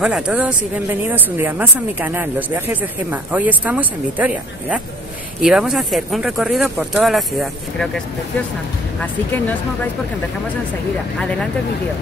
Hola a todos y bienvenidos un día más a mi canal, Los Viajes de Gema. Hoy estamos en Vitoria, ¿verdad? Y vamos a hacer un recorrido por toda la ciudad. Creo que es preciosa, así que no os mováis porque empezamos enseguida. Adelante el vídeo.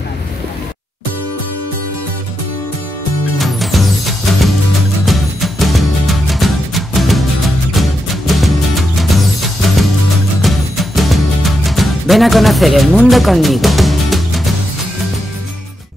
Ven a conocer el mundo conmigo.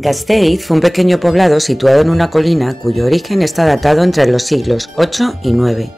Gasteiz fue un pequeño poblado situado en una colina cuyo origen está datado entre los siglos 8 y 9.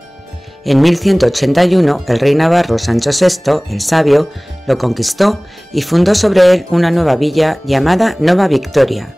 En 1181 el rey navarro Sancho VI, el Sabio, lo conquistó y fundó sobre él una nueva villa llamada Nova Victoria,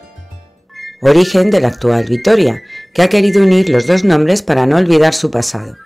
origen de la actual Vitoria, que ha querido unir los dos nombres para no olvidar su pasado.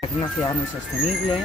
Es una ciudad muy sostenible,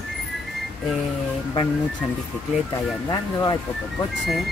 eh, van mucho en bicicleta y andando, hay poco coche.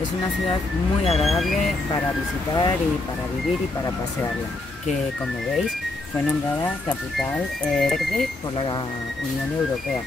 Es una ciudad muy agradable para visitar y para vivir y para pasearla, que como veis fue nombrada capital eh, verde por la Unión Europea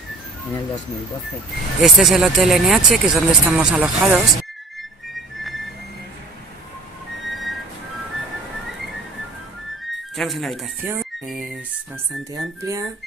en el 2012. Este es el Hotel NH, que es donde estamos alojados. Entramos en la habitación, es bastante amplia.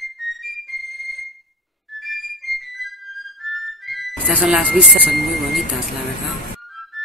Estas son las vistas, son muy bonitas, la verdad.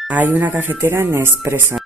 Hay una cafetera en Espresso.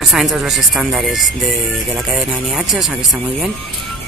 Está dentro de los estándares de, la cadena NH, o sea que está muy bien.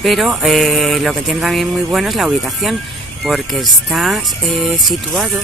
Pero eh, lo que tiene también muy bueno es la ubicación, porque está eh, situado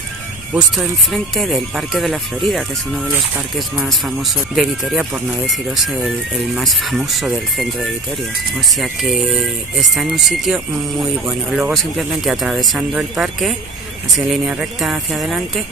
justo enfrente del Parque de la Florida, que es uno de los parques más famosos de Vitoria, por no deciros el, el, más famoso del centro de Vitoria. O sea que está en un sitio muy bueno. Luego simplemente atravesando el parque así en línea recta hacia adelante,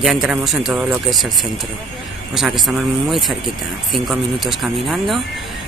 ya entramos en todo lo que es el centro. O sea que estamos muy cerquita, cinco minutos caminando.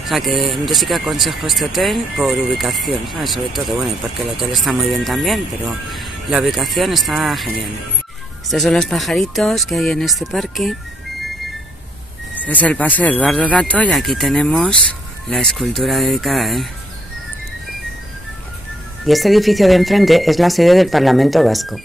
O sea que yo sí que aconsejo este hotel por ubicación, sobre todo, bueno, porque el hotel está muy bien también, pero la ubicación está genial. Estos son los pajaritos que hay en este parque. Este es el paseo de Eduardo Dato y aquí tenemos la escultura dedicada a él. Y este edificio de enfrente es la sede del Parlamento Vasco.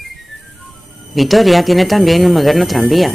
Vitoria tiene también un moderno tranvía.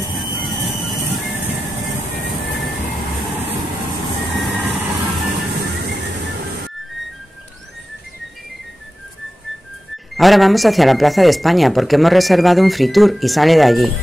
Ahora vamos hacia la Plaza de España porque hemos reservado un free tour y sale de allí.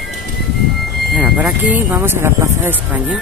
Por aquí vamos a la Plaza de España.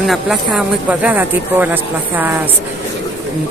Una plaza muy cuadrada, tipo las plazas,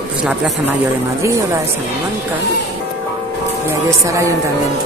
pues la Plaza Mayor de Madrid o la de Salamanca. Y ahí está el ayuntamiento.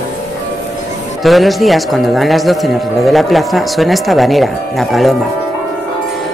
Todos los días, cuando dan las 12 en el reloj de la plaza, suena esta banera, la paloma.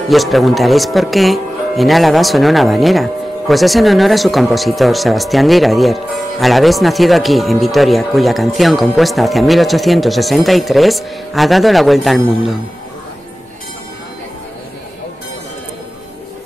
Y os preguntaréis por qué en Álava suena una banera. Pues es en honor a su compositor, Sebastián de Iradier, a la vez nacido aquí, en Vitoria, cuya canción, compuesta hacia 1863, ha dado la vuelta al mundo.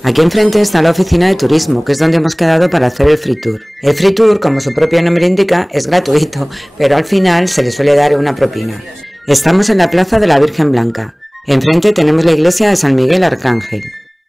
Aquí enfrente está la oficina de turismo, que es donde hemos quedado para hacer el free tour. El free tour, como su propio nombre indica, es gratuito, pero al final se le suele dar una propina. Estamos en la Plaza de la Virgen Blanca. Enfrente tenemos la iglesia de San Miguel Arcángel.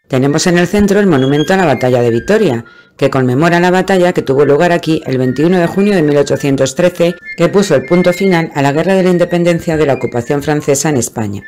Tenemos en el centro el monumento a la batalla de Vitoria, que conmemora la batalla que tuvo lugar aquí el 21 de junio de 1813, que puso el punto final a la guerra de la independencia de la ocupación francesa en España.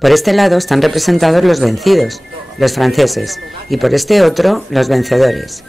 Por este lado están representados los vencidos, los franceses, y por este otro los vencedores.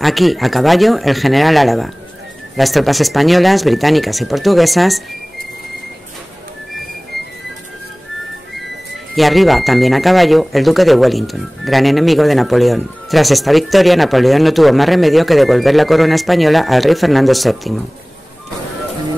Aquí, a caballo, el general Álava, las tropas españolas, británicas y portuguesas, y arriba, también a caballo, el duque de Wellington, gran enemigo de Napoleón. Tras esta victoria, Napoleón no tuvo más remedio que devolver la corona española al rey Fernando VII.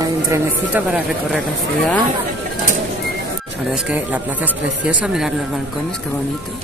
hay un trenecito para recorrer la ciudad. La verdad es que la plaza es preciosa, mirar los balcones, qué bonitos.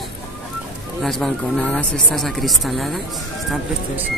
Las balconadas estas acristaladas, está precioso.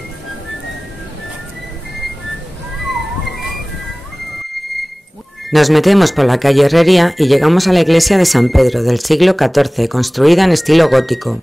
Nos metemos por la calle Herrería y llegamos a la iglesia de San Pedro del siglo XIV, construida en estilo gótico.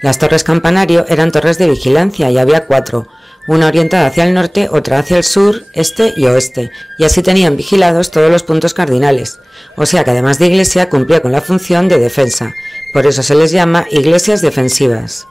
Las torres campanario eran torres de vigilancia y había cuatro, una orientada hacia el norte, otra hacia el sur, este y oeste, y así tenían vigilados todos los puntos cardinales, o sea que además de iglesia cumplía con la función de defensa, por eso se les llama iglesias defensivas.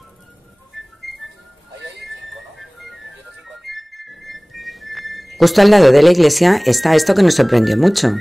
Justo al lado de la iglesia está esto que nos sorprendió mucho.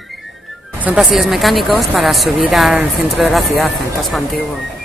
Son pasillos mecánicos para subir al centro de la ciudad, al casco antiguo.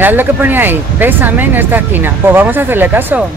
Mirad lo que pone ahí, pésame en esta esquina. Pues vamos a hacerle caso.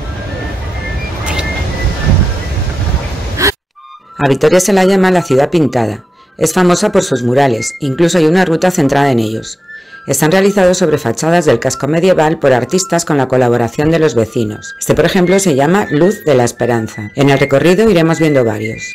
A Vitoria se la llama la ciudad pintada. Es famosa por sus murales, incluso hay una ruta centrada en ellos. Están realizados sobre fachadas del casco medieval por artistas con la colaboración de los vecinos. Este, por ejemplo, se llama Luz de la Esperanza. En el recorrido iremos viendo varios.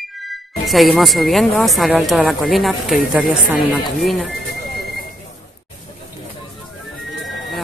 Seguimos subiendo hasta lo alto de la colina, porque Vitoria está en una colina.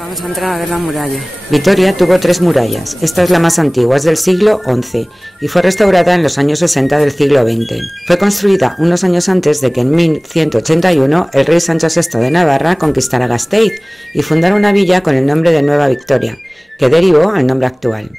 Vamos a entrar a ver la muralla. Vitoria tuvo tres murallas. Esta es la más antigua, es del siglo XI y fue restaurada en los años 60 del siglo XX. Fue construida unos años antes de que en 1181 el rey Sancho VI de Navarra conquistara Gasteiz y fundara una villa con el nombre de Nueva Victoria, que derivó al nombre actual.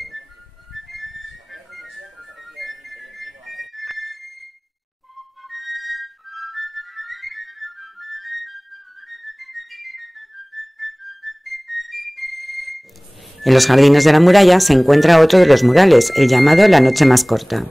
En los jardines de la muralla se encuentra otro de los murales, el llamado La Noche Más Corta.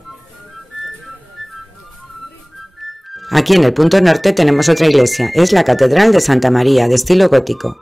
Aquí en el punto norte tenemos otra iglesia, es la Catedral de Santa María, de estilo gótico.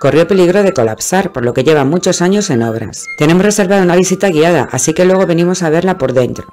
Corrió peligro de colapsar, por lo que lleva muchos años en obras. Tenemos reservada una visita guiada, así que luego venimos a verla por dentro.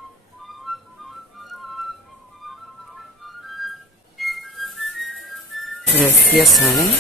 Preciosa, ¿eh?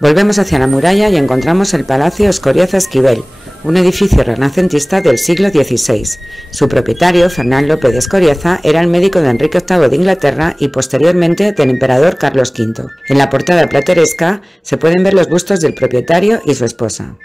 Volvemos hacia la muralla y encontramos el Palacio Escoriaza Esquivel, un edificio renacentista del siglo XVI. Su propietario, Fernán López de Escoriaza, era el médico de Enrique VIII de Inglaterra y posteriormente del emperador Carlos V. En la portada plateresca se pueden ver los bustos del propietario y su esposa.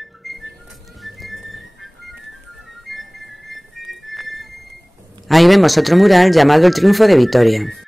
Ahí vemos otro mural llamado El Triunfo de Vitoria.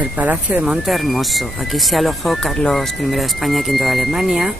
El Palacio de Monte Hermoso. Aquí se alojó Carlos I de España, V de Alemania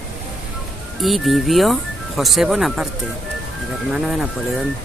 y vivió José Bonaparte, el hermano de Napoleón.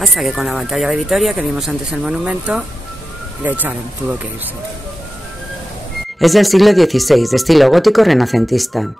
Hasta que con la batalla de Vitoria, que vimos antes el monumento, le echaron, tuvo que irse. Es del siglo XVI, de estilo gótico renacentista.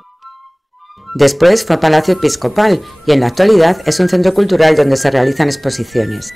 Después fue a Palacio Episcopal y en la actualidad es un centro cultural donde se realizan exposiciones.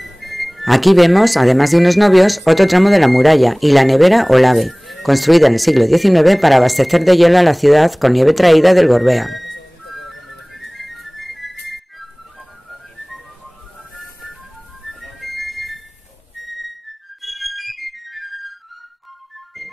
Aquí vemos, además de unos novios, otro tramo de la muralla y la nevera Olave, construida en el siglo XIX para abastecer de hielo a la ciudad con nieve traída del Gorbea.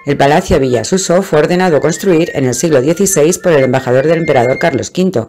El Palacio Villasuso fue ordenado construir en el siglo XVI por el embajador del emperador Carlos V.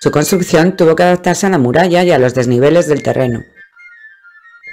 Su construcción tuvo que adaptarse a la muralla y a los desniveles del terreno.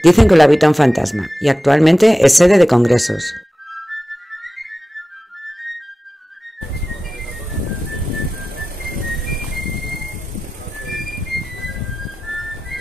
Dicen que lo habita un fantasma y actualmente es sede de congresos.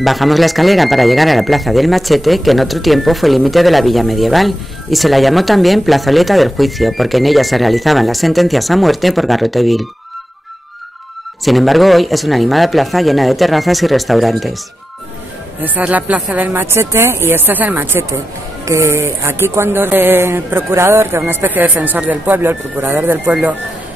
Bajamos la escalera para llegar a la Plaza del Machete, que en otro tiempo fue límite de la villa medieval, y se la llamó también Plazoleta del Juicio, porque en ella se realizaban las sentencias a muerte por garrote vil. Sin embargo, hoy es una animada plaza llena de terrazas y restaurantes. Esa es la plaza del machete y este es el machete. Que aquí cuando el procurador, que es una especie de defensor del pueblo, el procurador del pueblo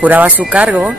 juraba su cargo,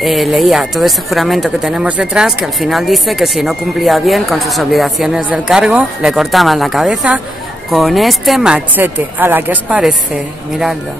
eh, leía todo ese juramento que tenemos detrás, que al final dice que si no cumplía bien con sus obligaciones del cargo, le cortaban la cabeza con este machete. A la que os parece, miradlo.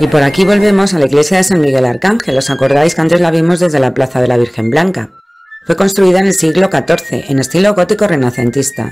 Y por aquí volvemos a la iglesia de San Miguel Arcángel. ¿Os acordáis que antes la vimos desde la plaza de la Virgen Blanca? Fue construida en el siglo XIV en estilo gótico renacentista.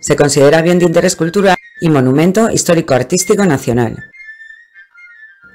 Se considera bien de interés cultural y monumento histórico-artístico nacional.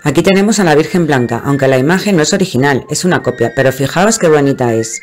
Aquí tenemos a la Virgen Blanca, aunque la imagen no es original, es una copia, pero fijaos qué bonita es.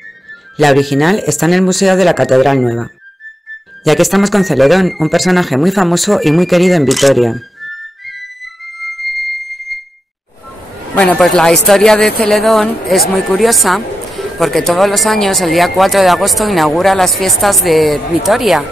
La original está en el Museo de la Catedral Nueva. Y aquí estamos con Celedón, un personaje muy famoso y muy querido en Vitoria. Bueno, pues la historia de Celedón es muy curiosa porque todos los años, el día 4 de agosto, inaugura las fiestas de Vitoria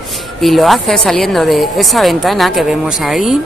y lo hace saliendo de esa ventana que vemos ahí,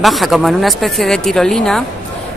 baja como en una especie de tirolina,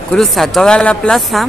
cruza toda la plaza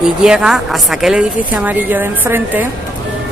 y llega hasta aquel edificio amarillo de enfrente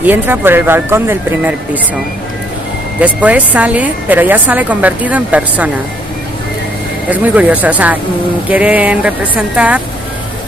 y entra por el balcón del primer piso. Después sale, pero ya sale convertido en persona. Es muy curioso, o sea, mm, quieren representar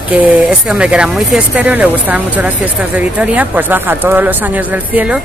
que este hombre que era muy fiestero, le gustaban mucho las fiestas de Vitoria, pues baja todos los años del cielo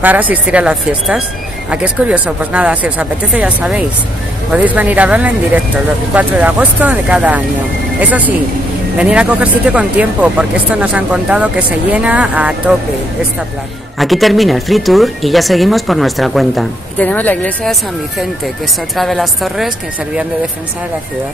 para asistir a las fiestas. Aquí es curioso, pues nada, si os apetece ya sabéis, podéis venir a verla en directo el 4 de agosto de cada año. Eso sí, venir a coger sitio con tiempo, porque esto nos han contado que se llena a tope esta plaza. Aquí termina el free tour y ya seguimos por nuestra cuenta. Y tenemos la iglesia de San Vicente, que es otra de las torres que servían de defensa de la ciudad.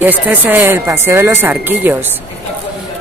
Y este es el Paseo de los Arquillos,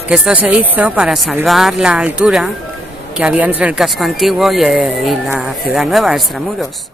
que esto se hizo para salvar la altura que había entre el casco antiguo y, eh, la ciudad nueva, Extramuros.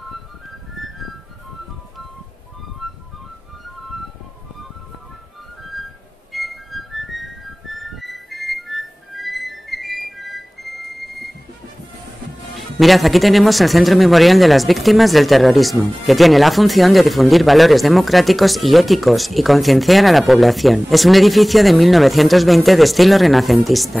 Mirad, aquí tenemos el Centro Memorial de las Víctimas del Terrorismo, que tiene la función de difundir valores democráticos y éticos y concienciar a la población. Es un edificio de 1920 de estilo renacentista.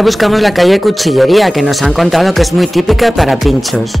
Ahora buscamos la calle Cuchillería, que nos han contado que es muy típica para pinchos.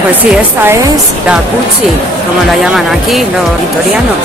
Pues sí, esta es la Cuchi, como la llaman aquí los vitorianos.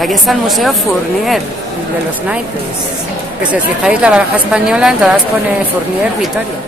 Aquí está el Museo Fournier de los naipes que si os fijáis la baraja española en todas pone Fournier Vitoria.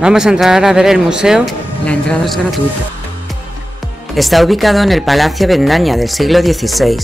Vamos a entrar a ver el museo, la entrada es gratuita. Está ubicado en el Palacio Vendaña del siglo XVI.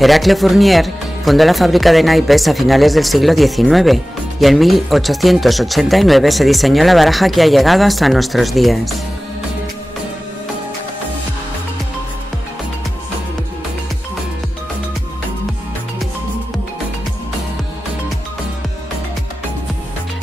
Heraclio Fournier fundó la fábrica de naipes a finales del siglo XIX y en 1889 se diseñó la baraja que ha llegado hasta nuestros días.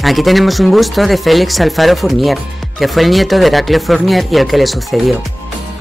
Aquí tenemos un busto de Félix Alfaro Fournier, que fue el nieto de Heraclio Fournier y el que le sucedió.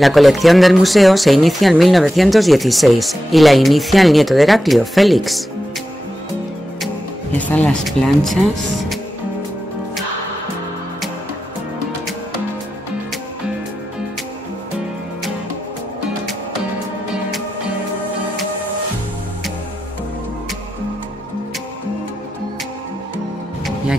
La colección del museo se inicia en 1916 y la inicia el nieto de Heraclio, Félix. Están las planchas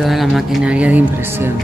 toda la maquinaria de impresión.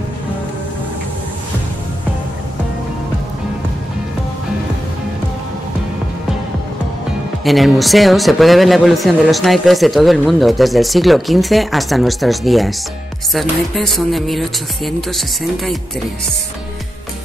En el museo se puede ver la evolución de los naipes de todo el mundo, desde el siglo XV hasta nuestros días. Estos naipes son de 1863.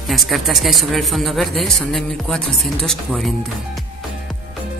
Las cartas que hay sobre el fondo verde son de 1440.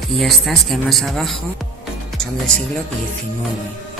Y estas que hay más abajo son del siglo XIX.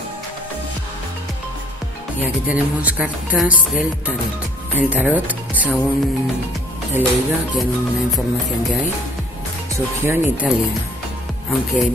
Y aquí tenemos cartas del tarot. El tarot, según he leído, tiene una información que hay, surgió en Italia, aunque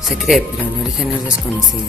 se cree, pero el origen es desconocido.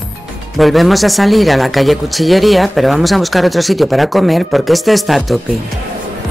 Volvemos a salir a la calle Cuchillería, pero vamos a buscar otro sitio para comer porque este está a tope.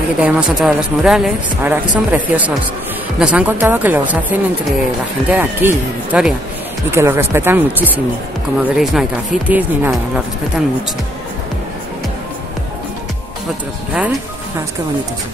Aquí tenemos otro de los murales, la verdad que son preciosos. Nos han contado que los hacen entre la gente de aquí, en Victoria, y que los respetan muchísimo. Como veréis no hay grafitis ni nada, los respetan mucho. Otro mural. Ah, qué bonitos son.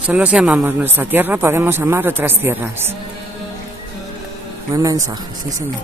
Solo si amamos nuestra tierra podemos amar otras tierras. Buen mensaje, sí señor.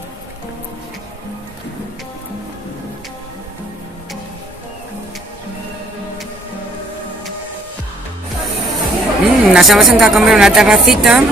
Mm, nos hemos sentado a comer una terracita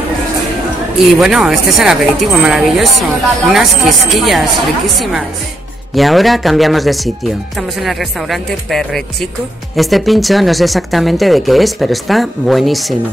y bueno, este es el aperitivo maravilloso. Unas quisquillas riquísimas. Y ahora cambiamos de sitio. Estamos en el restaurante Perre Chico. Este pincho no sé exactamente de qué es, pero está buenísimo.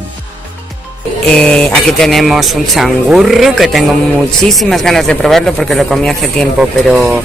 Eh, aquí tenemos un changurro que tengo muchísimas ganas de probarlo porque lo comí hace tiempo, pero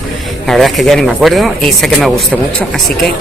la verdad es que ya ni me acuerdo y sé que me gustó mucho. Así que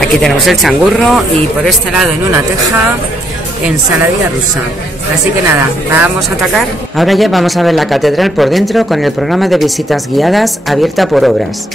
aquí tenemos el changurro y por este lado en una teja ensaladilla rusa. Así que nada, vamos a atacar. Ahora ya vamos a ver la catedral por dentro con el programa de visitas guiadas abierta por obras.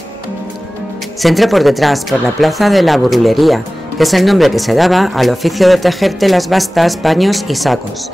Se entra por detrás, por la plaza de la burulería, que es el nombre que se daba al oficio de tejer telas bastas, paños y sacos.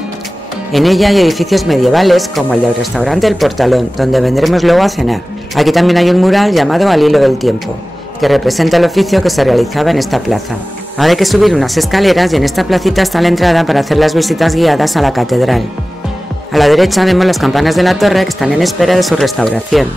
En ella hay edificios medievales como el del restaurante El Portalón, donde vendremos luego a cenar. Aquí también hay un mural llamado Al hilo del tiempo, que representa el oficio que se realizaba en esta plaza. Ahora hay que subir unas escaleras y en esta placita está la entrada para hacer las visitas guiadas a la catedral. A la derecha vemos las campanas de la torre que están en espera de su restauración.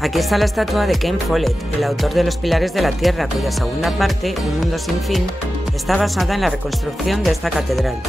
Aquí está la estatua de Ken Follett, el autor de Los Pilares de la Tierra, cuya segunda parte, Un Mundo Sin Fin, está basada en la reconstrucción de esta catedral,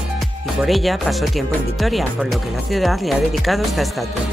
y por ella pasó tiempo en Vitoria, por lo que la ciudad le ha dedicado esta estatua.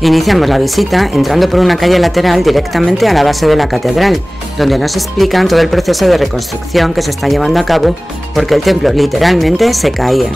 Iniciamos la visita entrando por una calle lateral directamente a la base de la catedral, donde nos explican todo el proceso de reconstrucción que se está llevando a cabo porque el templo literalmente se caía.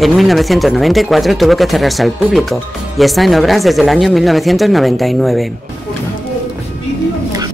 En 1994 tuvo que cerrarse al público y está en obras desde el año 1999.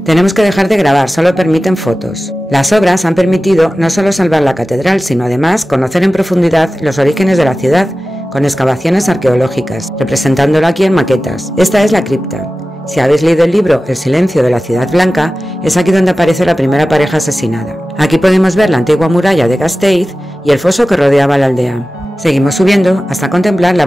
Tenemos que dejar de grabar, solo permiten fotos. Las obras han permitido no solo salvar la catedral, sino además conocer en profundidad los orígenes de la ciudad con excavaciones arqueológicas, representándolo aquí en maquetas. Esta es la cripta. Si habéis leído el libro El silencio de la ciudad blanca, es aquí donde aparece la primera pareja asesinada. Aquí podemos ver la antigua muralla de Gasteiz y el foso que rodeaba la aldea. Seguimos subiendo hasta contemplar la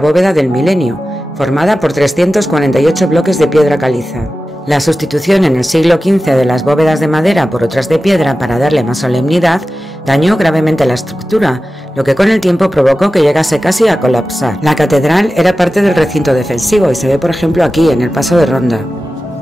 bóveda del milenio, formada por 348 bloques de piedra caliza. La sustitución en el siglo XV de las bóvedas de madera por otras de piedra para darle más solemnidad dañó gravemente la estructura, lo que con el tiempo provocó que llegase casi a colapsar. La catedral era parte del recinto defensivo y se ve por ejemplo aquí en el paso de ronda.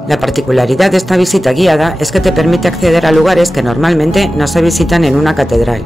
La particularidad de esta visita guiada es que te permite acceder a lugares que normalmente no se visitan en una catedral.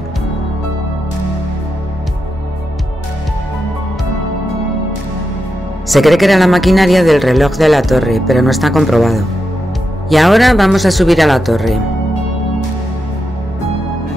Se cree que era la maquinaria del reloj de la torre, pero no está comprobado. Y ahora vamos a subir a la torre. Hay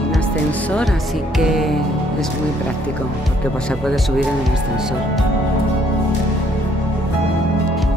un ascensor, así que es muy práctico, porque pues se puede subir en el ascensor.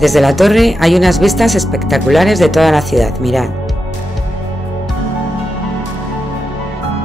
Desde la torre hay unas vistas espectaculares de toda la ciudad, mirad.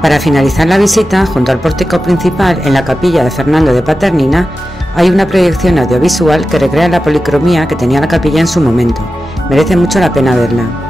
Para finalizar la visita, junto al pórtico principal en la capilla de Fernando de Paternina, hay una proyección audiovisual que recrea la policromía que tenía la capilla en su momento. Merece mucho la pena verla.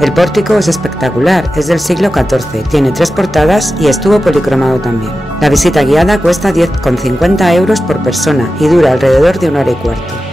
El pórtico es espectacular, es del siglo XIV, tiene tres portadas y estuvo policromado también. La visita guiada cuesta 10,50 euros por persona y dura alrededor de una hora y cuarto.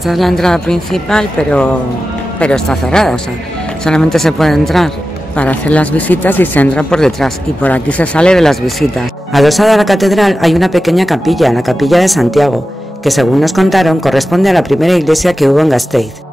Esta es la entrada principal, pero, pero está cerrada, o sea, solamente se puede entrar para hacer las visitas y se entra por detrás y por aquí se sale de las visitas. Adosada a la catedral hay una pequeña capilla, la capilla de Santiago, que según nos contaron corresponde a la primera iglesia que hubo en Gasteiz.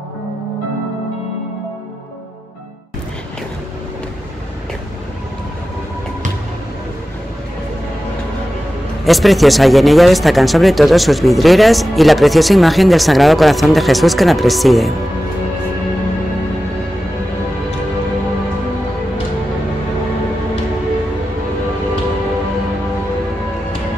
Es preciosa y en ella destacan sobre todo sus vidrieras y la preciosa imagen del Sagrado Corazón de Jesús que la preside.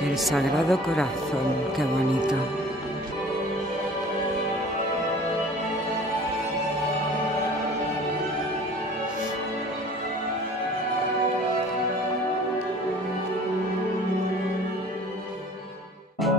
El Sagrado Corazón, qué bonito.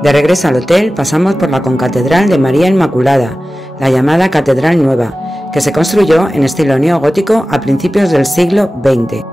De regreso al hotel pasamos por la concatedral de María Inmaculada, la llamada Catedral Nueva, que se construyó en estilo neogótico a principios del siglo XX.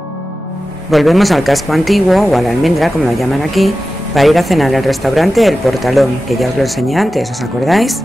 Volvemos al casco antiguo o a la almendra, como lo llaman aquí, para ir a cenar al restaurante El Portalón, que ya os lo enseñé antes, ¿os acordáis?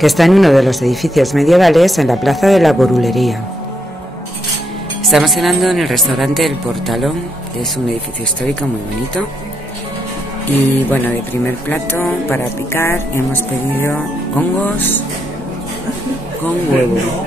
Que está en uno de los edificios medievales en la plaza de la Borulería. Estamos cenando en el restaurante El Portalón, que es un edificio histórico muy bonito. Y bueno, de primer plato para picar hemos pedido hongos con huevo.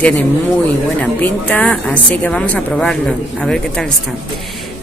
Tiene muy buena pinta, así que vamos a probarlo, a ver qué tal está.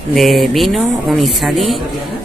De vino, un Izali,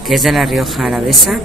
que es de la Rioja Alavesa,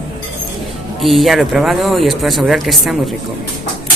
y ya lo he probado y os puedo asegurar que está muy rico.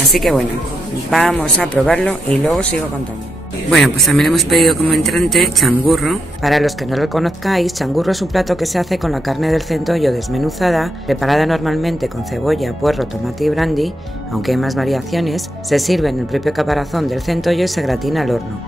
Así que bueno, vamos a probarlo y luego sigo contando. Bueno, pues también hemos pedido como entrante changurro. Para los que no lo conozcáis, changurro es un plato que se hace con la carne del centollo desmenuzada, preparada normalmente con cebolla, puerro, tomate y brandy, aunque hay más variaciones, se sirve en el propio caparazón del centollo y se gratina al horno.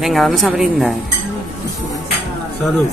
Venga, vamos a brindar. Salud.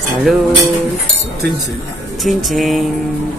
Salud. Chin chin.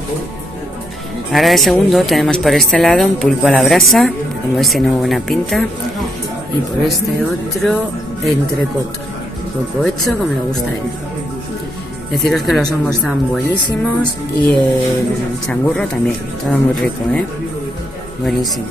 Ahora de segundo tenemos por este lado un pulpo a la brasa, como veis tiene buena pinta. Y por este otro, entrecot. Poco hecho, como le gusta a él. Deciros que los hongos están buenísimos y el changurro también. Todo muy rico, ¿eh? Buenísimo.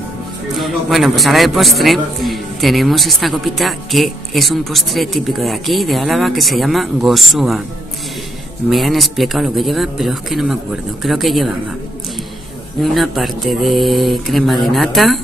Bueno, pues ahora de postre tenemos esta copita que es un postre típico de aquí, de Álava, que se llama gosúa. Me han explicado lo que lleva, pero es que no me acuerdo. Creo que llevaba una parte de crema de nata,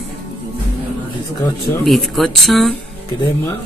Bizcocho. bizcocho, Crema.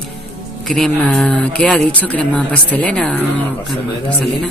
crema, ¿qué ha dicho? Crema pastelera, crema pastelera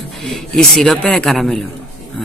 y sirope de caramelo.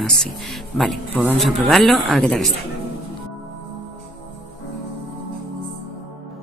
Así. Vale, pues vamos a probarlo, a ver qué tal está.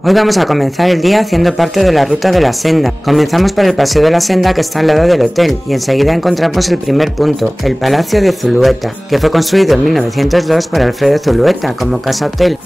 Hoy vamos a comenzar el día haciendo parte de la ruta de la senda. Comenzamos por el paseo de la senda que está al lado del hotel y enseguida encontramos el primer punto, el Palacio de Zulueta, que fue construido en 1902 por Alfredo Zulueta como casa hotel.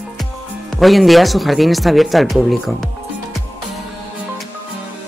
Hoy en día su jardín está abierto al público.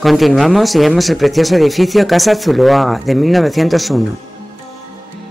Continuamos y vemos el precioso edificio Casa Zuluaga de 1901.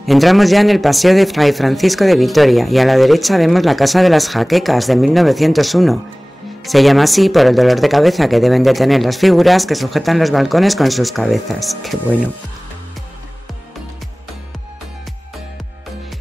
Entramos ya en el Paseo de Fray Francisco de Vitoria y a la derecha vemos la Casa de las Jaquecas de 1901. Se llama así por el dolor de cabeza que deben de tener las figuras que sujetan los balcones con sus cabezas. ¡Qué bueno!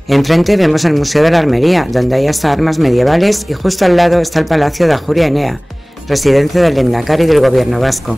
Enfrente vemos el Museo de la Armería, donde hay hasta armas medievales, y justo al lado está el Palacio de Ajuria Enea, residencia del Endacari del gobierno vasco.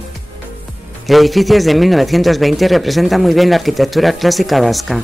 El edificio es de 1920 y representa muy bien la arquitectura clásica vasca.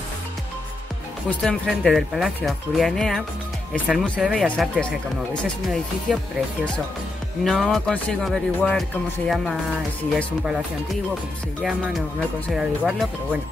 Justo enfrente del Palacio Ajuria Enea está el Museo de Bellas Artes, que como veis es un edificio precioso. No consigo averiguar cómo se llama, si es un palacio antiguo, cómo se llama, no, no he conseguido averiguarlo, pero bueno,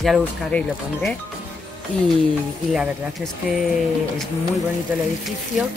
ya lo buscaré y lo pondré. Y, la verdad es que es muy bonito el edificio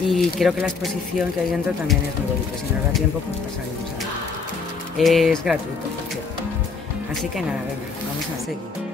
y creo que la exposición que hay dentro también es muy bonita. Si nos da tiempo, pues pasaremos a. Es gratuito, por cierto. Así que nada, venga, vamos a seguir.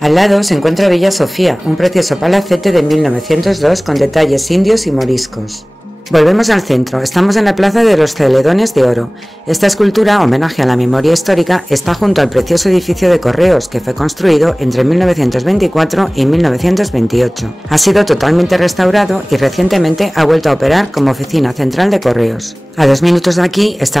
Al lado se encuentra Villa Sofía, un precioso palacete de 1902 con detalles indios y moriscos. Volvemos al centro, estamos en la Plaza de los Celedones de Oro. Esta escultura, homenaje a la memoria histórica, está junto al precioso edificio de correos que fue construido entre 1924 y 1928. Ha sido totalmente restaurado y recientemente ha vuelto a operar como oficina central de correos. A dos minutos de aquí está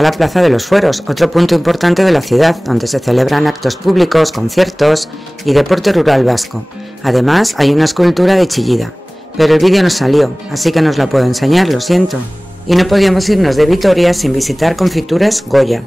la Plaza de los Fueros, otro punto importante de la ciudad, donde se celebran actos públicos, conciertos y deporte rural vasco. Además, hay una escultura de Chillida. Pero el vídeo no salió, así que no os la puedo enseñar, lo siento. Y no podíamos irnos de Vitoria sin visitar Confituras Goya,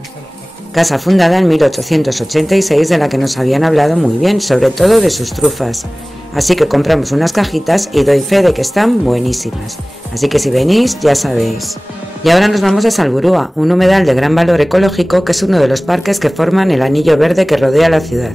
casa fundada en 1886 de la que nos habían hablado muy bien, sobre todo de sus trufas. Así que compramos unas cajitas y doy fe de que están buenísimas. Así que si venís, ya sabéis. Y ahora nos vamos a Salburúa, un humedal de gran valor ecológico que es uno de los parques que forman el anillo verde que rodea la ciudad.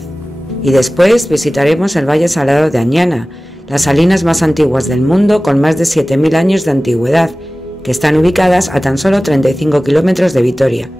Y después visitaremos el Valle Salado de Añana, las salinas más antiguas del mundo con más de 7.000 años de antigüedad, que están ubicadas a tan solo 35 kilómetros de Vitoria.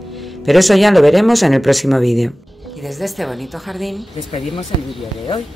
Pero eso ya lo veremos en el próximo vídeo. Y desde este bonito jardín despedimos el vídeo de hoy.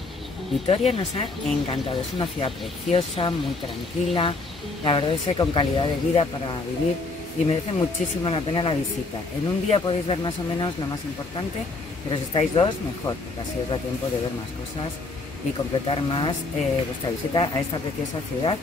Vitoria nos ha encantado, es una ciudad preciosa, muy tranquila, la verdad es que con calidad de vida para vivir y merece muchísimo la pena la visita. En un día podéis ver más o menos lo más importante, pero si estáis dos, mejor, porque así os da tiempo de ver más cosas y completar más eh, vuestra visita a esta preciosa ciudad.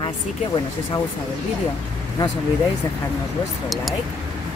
Así que bueno, si os ha gustado el vídeo, no os olvidéis dejarnos vuestro like,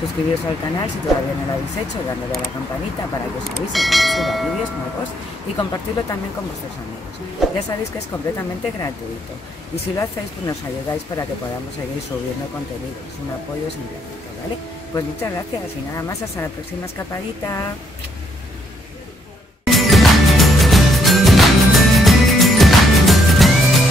suscribiros al canal si todavía no lo habéis hecho, dándole a la campanita para que os avise cuando suba vídeos nuevos y compartirlo también con vuestros amigos. Ya sabéis que es completamente gratuito y si lo hacéis pues nos ayudáis para que podamos seguir subiendo contenido. Es un apoyo simplemente, ¿vale? Pues muchas gracias y nada más, hasta la próxima escapadita.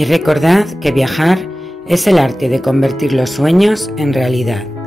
Y recordad que viajar es el arte de convertir los sueños en realidad.